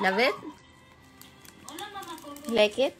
Love it? Like it?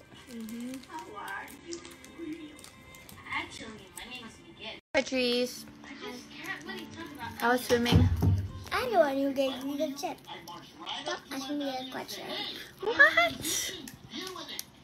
Actually, my name is Miguel. Patrice, I just can't really talk about how was swimming? I'm the one who gave you the tip. Stop asking me a question. What?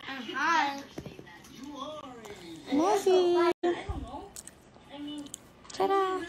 Uh-huh. Movie. Know. I mean, Ta-da.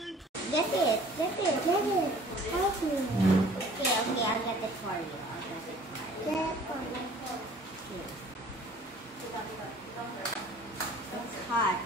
Get it. Get it. Get it. Help me. Okay, okay, I'll get it for you. I'll get it for you. Get it for me. It's hot.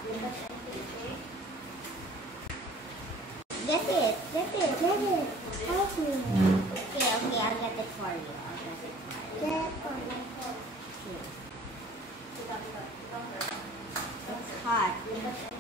Get it. Get it. Get it. Help me. Okay, okay, I'll get it for you. I'll get it for you. Get it for me. It's hot.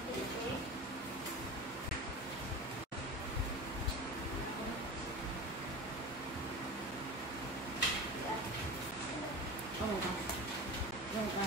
Oh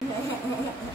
my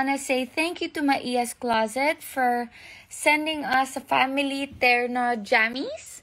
want to say thank you to Maia's Closet for sending us a family terno jammies.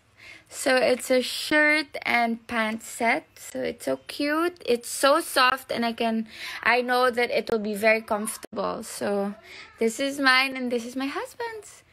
So it's a shirt and pants set. So it's so cute. It's so soft and I can I know that it will be very comfortable. So this is mine and this is my husband's.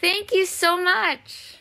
Thank you so much.